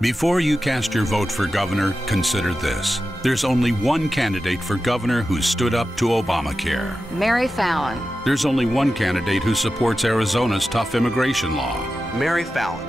Before you cast your vote for governor, consider this. There's only one candidate for governor who stood up to Obamacare. Mary Fallin. There's only one candidate who supports Arizona's tough immigration law. Mary Fallin.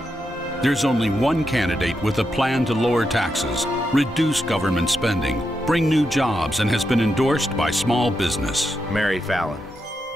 There's only one candidate with a plan to lower taxes, reduce government spending, bring new jobs, and has been endorsed by small business. Mary Fallin.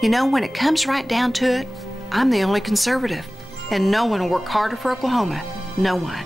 You know, when it comes right down to it, I'm the only conservative. And no one will work harder for Oklahoma. No one.